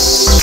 Peace.